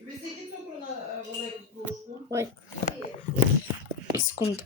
Скільки цукру на е, велику кружку? Ой, секунду.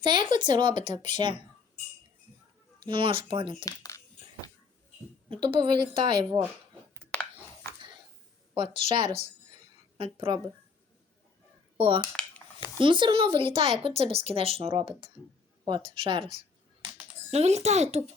Та як ви це робите взагалі? Не можу поняти. Ну, Тупо вилітає, во. От, ще раз. От пробуй. О. Ну, все одно вилітає, як ви це безкінечно робите. От, ще раз. Ну, вилітає тупо.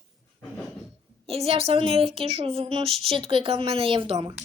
Я взяв саме найлегкішу зубну щітку, яка в мене є вдома.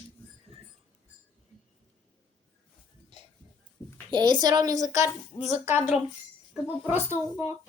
Я це роблю за, кад... за кадром. Типу просто.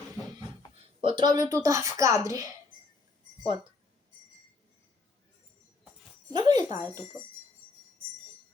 От роблю тут в кадрі. От. Ну, вилітає тупо.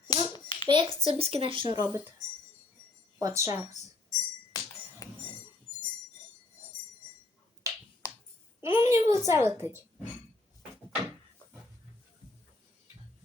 Ну, як це безкінечно робите? От ще раз. Лице летить.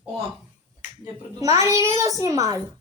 О, я придумала. Мамі відео знімаю.